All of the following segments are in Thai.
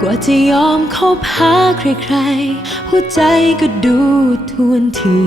กว่าจะยอมคบหาใครๆ หัวใจก็ดูทวนที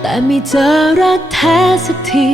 แต่ไม่เจอรักแท้สักที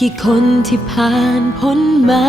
กี่คนที่ผ่านพ้นมา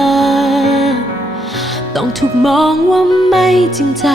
ต้องถูกมองว่าไม่จริงใจ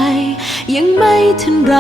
ยังไม่ทันไร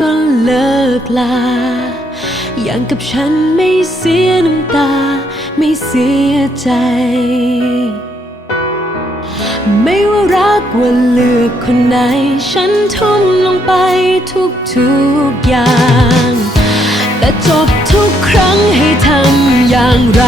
ก็เลิกลา อย่างกับฉันไม่เสียน้ำตา ไม่เสียใจ ไม่ว่ารักว่าเลือกคนไหน ฉันทุ่มลงไปทุกทุกอย่าง แต่จบทุกครั้งให้ทำอย่างไร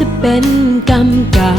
จะเป็นกรรมเก่า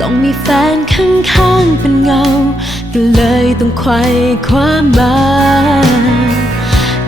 ต้องมีแฟนข้างๆเป็นเงา ก็เลยต้องไขว่คว้ามา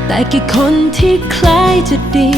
แต่กี่คนที่คล้ายจะดี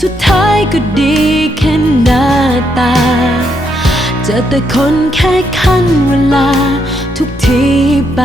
สุดท้ายก็ดีแค่หน้าตา เจอแต่คนแค่ขั้นเวลาทุกทีไป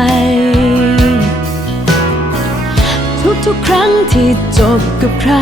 ที่จบกับใคร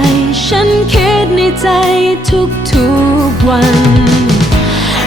ฉันคิดในใจทุกๆวัน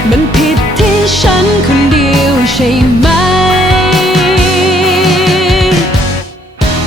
มันผิดที่ฉันคนเดียวใช่ไหม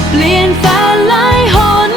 เปลี่ยนแฟนหลายหน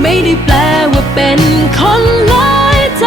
ไม่ได้แปลว่าเป็นคนหลายใจ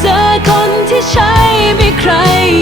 เจอคนที่ใช่ไม่ใคร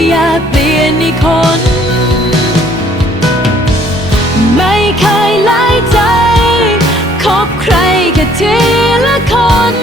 อยากเปลี่ยนในคน ทีละคน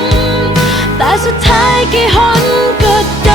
แต่สุดท้ายกี่หนก็โด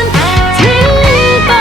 นทิ้งไป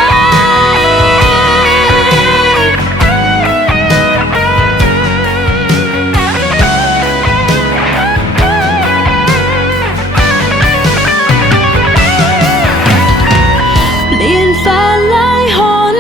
เปลี่ยนแฟนหลายหน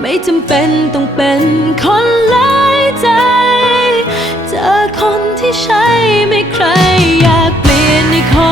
ไม่จำเป็นต้องเป็นคนหลายใจ ที่ใช่ไม่ใครอยากเปลี่ยนในคน